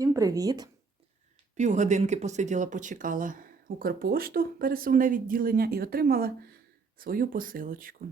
Всім привіт! Півгодинки посиділа, почекала Укрпошту, пересувне відділення, і отримала свою посилочку.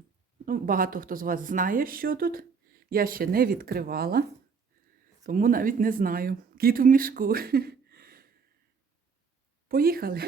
Ну, багато хто з вас знає, що тут. Я ще не відкривала, тому навіть не знаю. Кіт у мішку. Поїхали.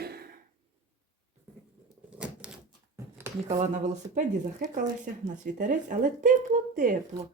Їхала на велосипеді, захекалася на світерець, але тепло-тепло.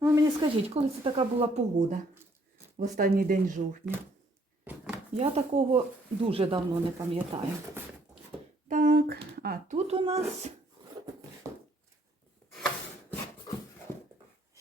Ну, мені скажіть, коли це така була погода в останній день жовтня? Я такого дуже давно не пам'ятаю. Так, а тут у нас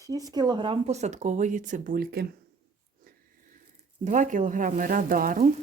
6 кг посадкової цибульки, 2 кг радару.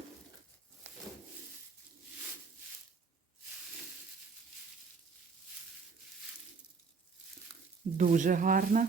Дуже гарна.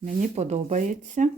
Мені подобається.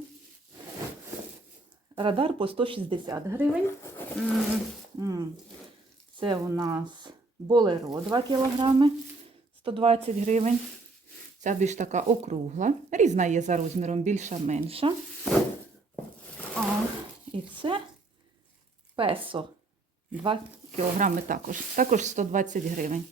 Радар по 160 гривень. Це у нас болеро 2 кг 120 гривень. Ця більш така округла. Різна є за розміром, більша, менша. А, і це песо 2 кг також. Також 120 гривень.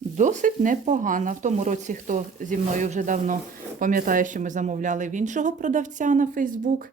Досить непогана. В тому році, хто зі мною вже давно пам'ятає, що ми замовляли в іншого продавця на Фейсбук.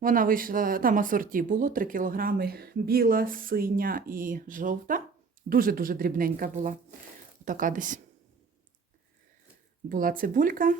Вона вийшла, там асорті було 3 кілограми, біла, синя і жовта. Дуже-дуже дрібненька була. Така десь була цибулька.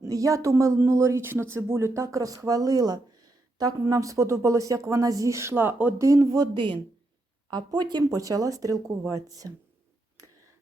Я ту минулорічну цибулю так розхвалила, так нам сподобалось, як вона зійшла один в один, а потім почала стрілкуватися.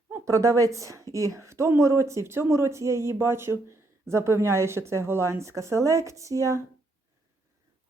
Ну, продавець і в тому році, і в цьому році я її бачу. Запевняє, що це голландська селекція.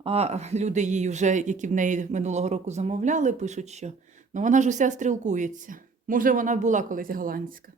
А люди її вже, які в неї минулого року замовляли, пишуть, що ну вона ж уся стрілкується. Може, вона була колись голландська.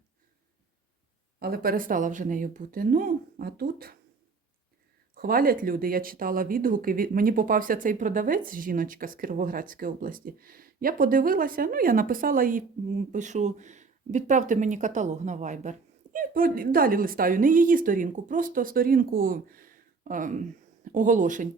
Але перестала вже нею бути. Ну, а тут хвалять люди. Я читала відгуки. Мені попався цей продавець, жіночка з Кіровоградської області. Я подивилася, ну, я написала їй, пишу, відправте мені каталог на Viber. І далі листаю не її сторінку, просто сторінку ем, оголошень.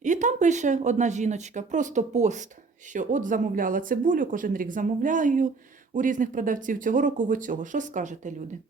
І там пише одна жіночка, просто пост, що от замовляла цибулю, кожен рік замовляю у різних продавців цього року в оцього. Що скажете, люди?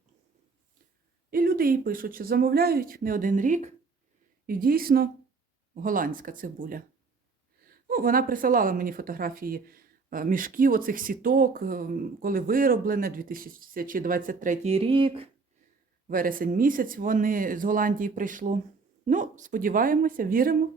І люди їй пишуть, що замовляють не один рік, і дійсно голландська цибуля. Ну, вона присилала мені фотографії е, мішків, оцих сіток, е, коли вироблене 2023 рік, вересень місяць вони з Голландії прийшло. Ну, сподіваємося, віримо,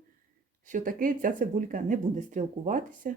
що таки ця цибулька не буде стрілкуватися,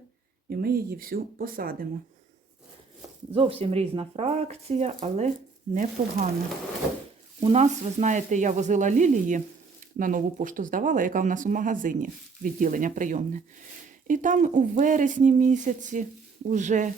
і ми її всю посадимо. Зовсім різна фракція, але непогана. У нас, ви знаєте, я возила лілії на нову пошту здавала, яка в нас у магазині відділення прийомне. І там у вересні місяці уже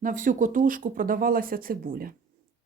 на всю котушку продавалася цибуля.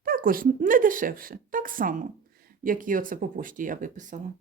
Також не дешевше, так само, як і оце по пошті я виписала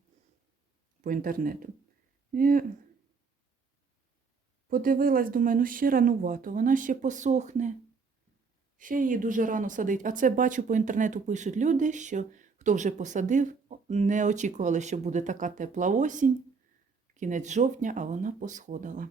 по інтернету. І подивилась, думаю, ну ще ранувато, вона ще посохне. Ще її дуже рано садить. А це бачу по інтернету пишуть люди, що хто вже посадив, не очікували, що буде така тепла осінь, кінець жовтня, а вона посходила.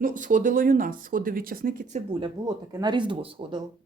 Ну, сходило й у нас, сходив від часник і цибуля. Було таке, на Різдво сходило.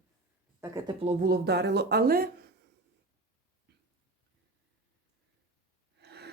Таке тепло було вдарило, але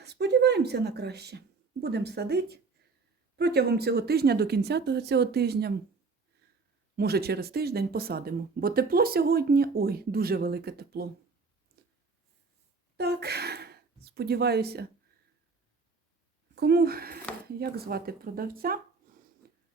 сподіваємося на краще. Будемо садити протягом цього тижня, до кінця цього тижня. Може, через тиждень посадимо. Бо тепло сьогодні, ой, дуже велике тепло. Так, сподіваюся. Кому як звати продавця?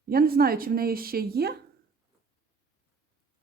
Я не знаю, чи в неї ще є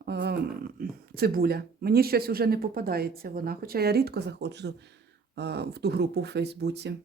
ем, цибуля. Мені щось вже не попадається вона, хоча я рідко заходжу е, в ту групу в Фейсбуці.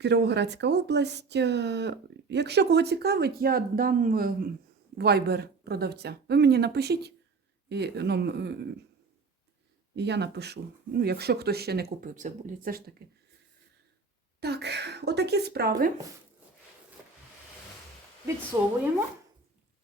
Кіровоградська область. Е, Якщо кого цікавить, я дам е, вайбер продавця. Ви мені напишіть, і, ну, і я напишу. Ну, якщо хтось ще не купив цибулі, це ж таки. Так, отакі справи. Відсовуємо.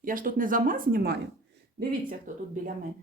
Я ж тут не замаз знімаю. Дивіться, хто тут біля мене.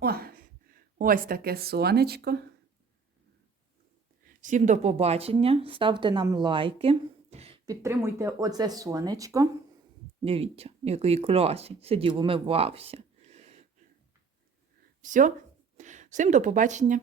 О, ось таке сонечко. Всім до побачення. Ставте нам лайки. Підтримуйте оце сонечко. Дивіться, який класний. Сидів, умивався. Все. Всім до побачення.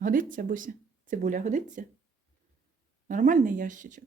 Годиться, Буся? Цибуля годиться? Нормальний ящичок?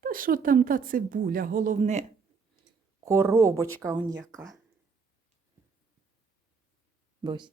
Та що там та цибуля? Головне, коробочка он яка. Бусь.